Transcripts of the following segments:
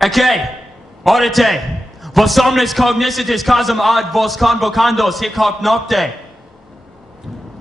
Ecce, audite, vos omnes cognicitis casum ad vos convocandos hic hoc nocte.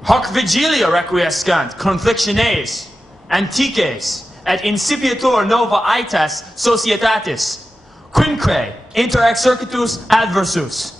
Hoc vigilia requiescant conflictiones, antiques, et incipiatur nova aetas societatis, quinque inter exercitus adversus,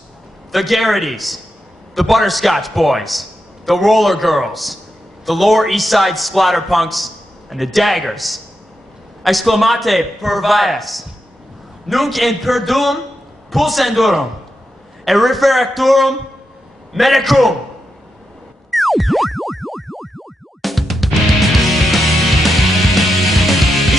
the Garrities, the Butterscotch Boys, the Roller Girls, the Lower East Side Splatterpunks, and the Daggers. Exclamate per vias, nunc et perdum pulsandorum, et referactorum medicum.